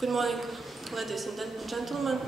Good morning, ladies and gentlemen.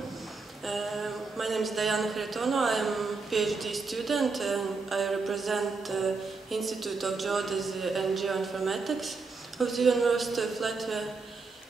Uh, my name is Diana Haritonova. I am a PhD student and I represent the Institute of Geodesy and Geoinformatics of the University of Latvia.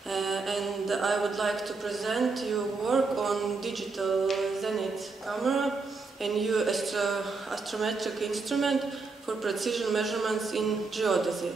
Uh, and I would like to present you work on digital zenith camera, a new astro astrometric instrument for precision measurements in geodesy.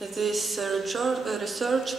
This uh, research uh, uh,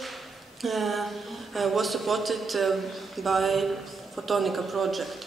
was supported uh, by Fotonika project.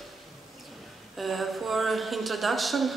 for introduction,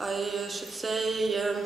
I should say um,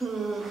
mm,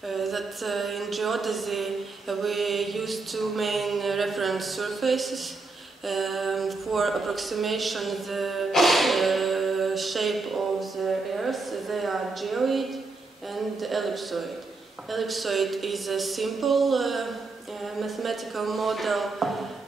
that in geodesy we use two main reference surfaces um, for approximation the uh, shape of the Earth. They are geoid and ellipsoid. Ellipsoid is a simple uh, uh, mathematical model,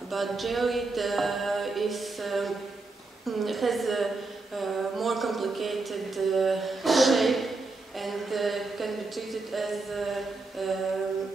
but geoid uh, is, um, has a more complicated shape and can be treated as a um,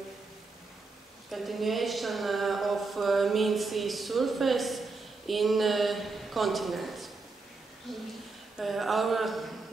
continuation of mean sea surface in continents. Uh, our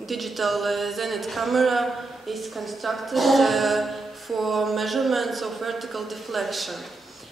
digital uh, Zenith camera is constructed uh, for measurements of vertical deflection.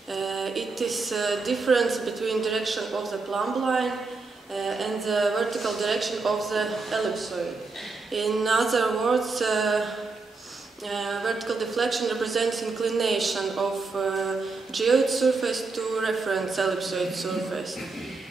it is a difference between direction of the plumb line and the vertical direction of the ellipsoid. In other words, uh, vertical deflection represents inclination of uh, geoid surface to reference ellipsoid surface.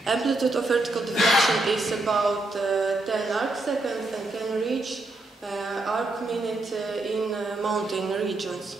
Amplitude of vertical deflection is about uh, 10 arc seconds and can reach uh, minute uh, in uh, mountain regions.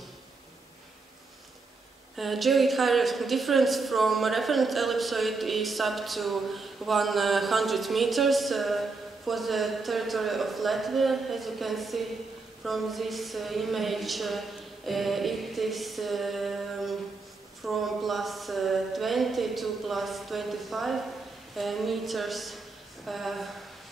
Uh, geoid height difference from reference ellipsoid is up to 100 meters uh, for the territory of Latvia. As you can see from this uh, image, it is um, from plus, 20 to plus 25 meters.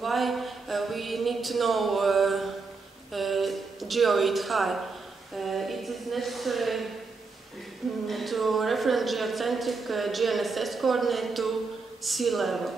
Why we need to know geoid height? it is necessary mm, to reference geocentric uh, GNSS coordinate to sea level.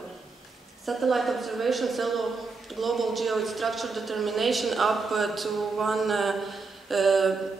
Satellite observations allow global geoid structure determination up uh, to one uh, uh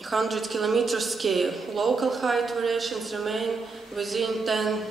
100 kilometer scale. Local height variations remain within 10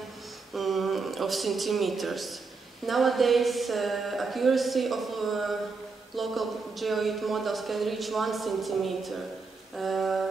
um, of centimeters. Nowadays, uh, accuracy of uh, local geoid models can reach 1 centimeter. Uh,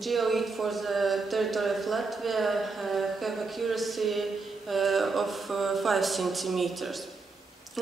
geoid for the territory of Latvia uh, have accuracy uh, of uh, 5 centimeters.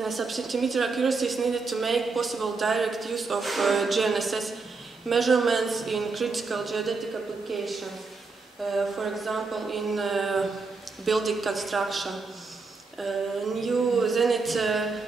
sub-centimeter accuracy is needed to make possible direct use of GNSS measurements in critical geodetic applications. Uh, for example, in uh, building construction. Uh, new Zenith eh,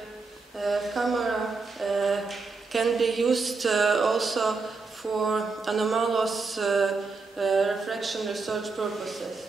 eh, camera can be used also for anomalous refraction research purposes.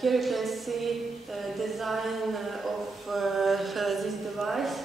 Here you can see design of uh, this device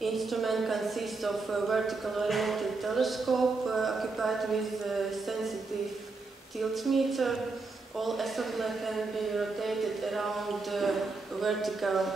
instrument consists of a vertical oriented telescope uh, occupied with a sensitive tilt meter. All assembly can be rotated around the vertical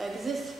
axis.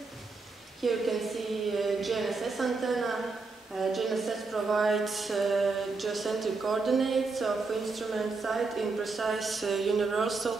Here you can see a GNSS antenna. Uh, GNSS provides uh, geocentric coordinates of instrument site in precise uh, universal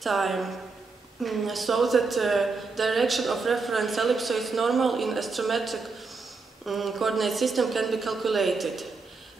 time. Mm, so that uh, direction of reference ellipsoid is normal in astrometric um, coordinate system can be calculated.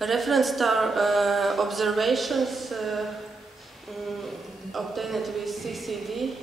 Reference star uh, observations uh, obtained with CCD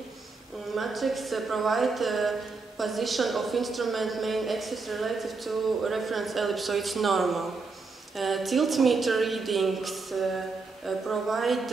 um, matrix uh, provide uh, position of instrument main axis relative to reference ellipsoid's normal. Uh, tilt meter readings uh, provide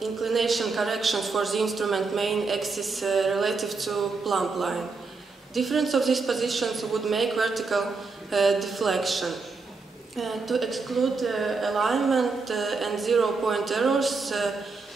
inclination corrections for the instrument main axis relative to plumb line. Difference of these positions would make vertical deflection. Uh, to exclude uh, alignment uh, and zero point errors,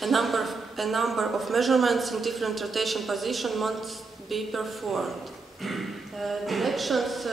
a, number, a number of measurements in different rotation position must be performed. directions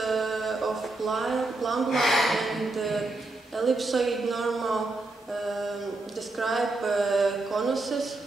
of plumb line and ellipsoid normal um, describe uh, conuses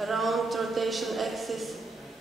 around rotation axis.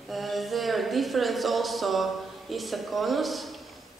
Uh, their difference also is a conus,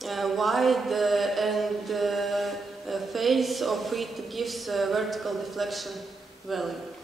uh, wide uh, and uh, face of it gives vertical deflection value.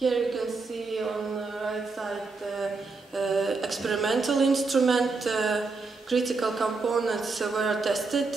Here you can see on the right side uh, uh, experimental instrument. Uh, critical components were tested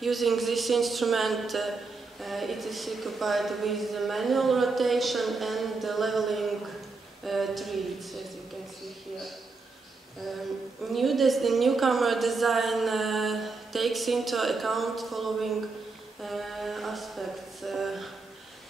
using this instrument. it is occupied with the manual rotation and the leveling trees, as you can see here. Um, new the newcomer design uh, takes into account following uh, aspects. Uh,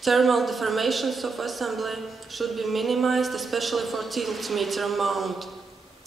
Thermal deformations of assembly should be minimized, especially for tilt meter mount.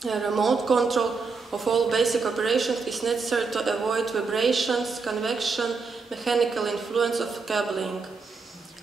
A remote control of all basic operations is necessary to avoid vibrations, convection, mechanical influence of cabling.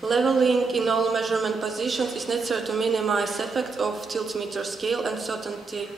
Leveling in all measurement positions is necessary to minimize effect of tilt meter scale uncertainty.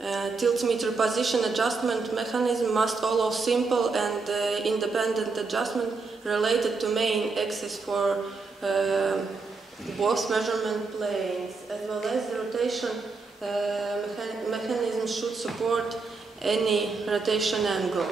Uh, tilt meter position adjustment mechanism must allow simple and uh, independent adjustment related to main axis for uh, both measurement planes, as well as the rotation uh, mechanism should support any rotation angle.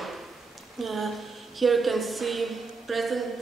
Uh, here you can see present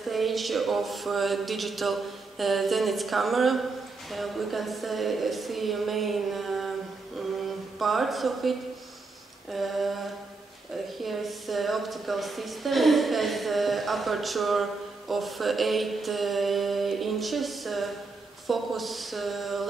stage of digital Zenith camera. we can say, see main parts of it. Uh, here is uh, optical system. It has uh, aperture of 8 inches. focus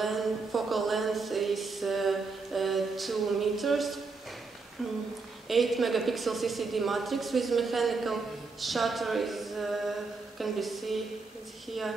length, focal length is 2 meters. Mm. 8 megapixel CCD matrix with mechanical shutter is can be seen here.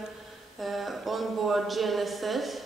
Uh, onboard GNSS.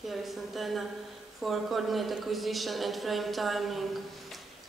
Here is antenna for coordinate acquisition and frame timing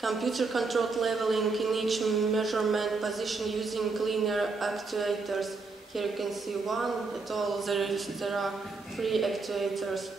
computer-controlled leveling in each measurement position using linear actuators. Here you can see one at all, there, is, there are three actuators.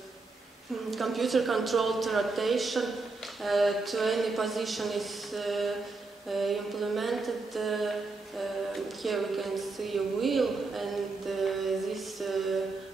Hmm, computer-controlled rotation uh, to any position is uh, uh, implemented. Uh, uh, here we can see a wheel and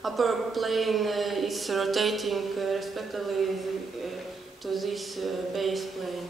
upper plane is rotating respectively to this base plane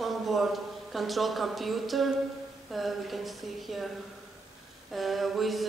onboard control computer, uh, we can see here, uh, with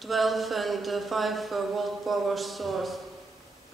12 and 5 volt power source.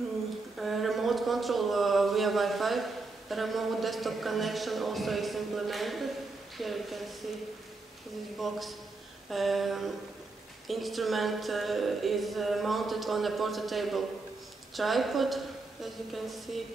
Mm, remote control via Wi-Fi, remote desktop connection also is implemented. Here you can see this box. Um, instrument uh, is uh, mounted on a portable tripod, as you can see.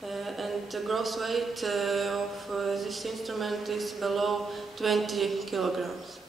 Uh, and the gross weight uh, of uh, this instrument is below 20 kilograms.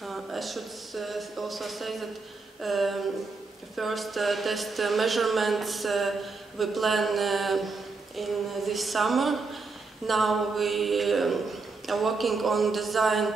I should also say that um, first test measurements we plan in this summer. Now we um, are working on design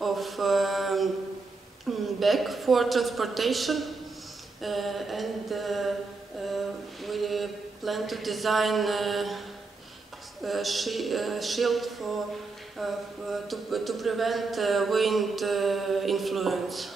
of um, bag for transportation uh, and uh, uh, we plan to design a shield for to, to prevent wind influence.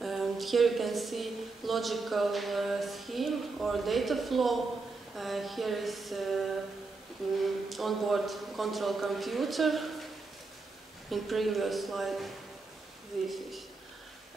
And here you can see logical uh, scheme or data flow. Uh, here is uh, mm, onboard control computer. In previous slide, this is.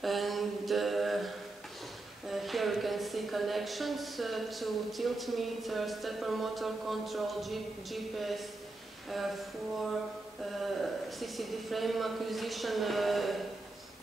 And uh, here you can see connections uh, to tilt meter, stepper motor control, G GPS uh, for CCD frame acquisition.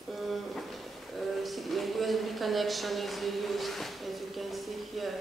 Um, USB connection is used, as you can see here.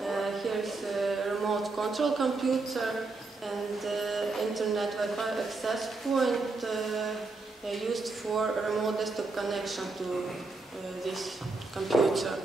Uh, here is a remote control computer and uh, internet Wi-Fi access point uh, used for remote desktop connection to this computer.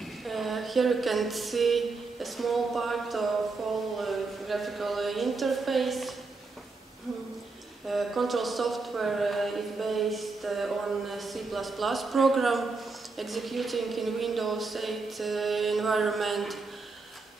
Uh, here you can see a small part of all uh, graphical interface. Uh, control software uh, is based uh, on C++ program executing in Windows 8 environment.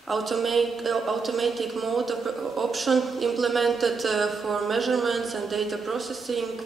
Automate, uh, automatic mode op- option implemented uh, for measurements and data processing,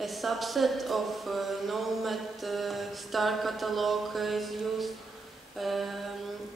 a subset of uh, uh, star catalog is used. Um,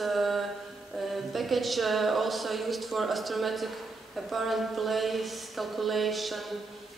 uh, package also used for astrometric apparent place calculation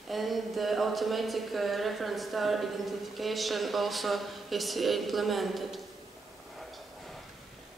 and automatic reference star identification also is implemented.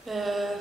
Uh,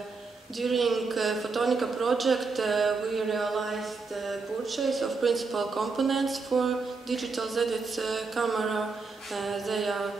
during uh, Fotonika project, uh, we realized the purchase of principal components for digital ZX camera. They are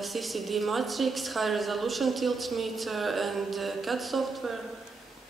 CCD matrix, high resolution tilt meter, and CAD software,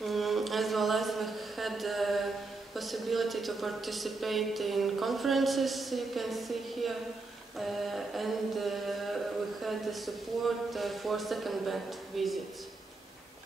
Mm, as well as we had the possibility to participate in conferences. You can see here, uh, and uh, we had the support uh, for second band visits.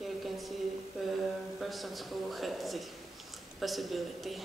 You can see persons who had this possibility.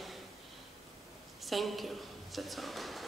Thank you. That's all.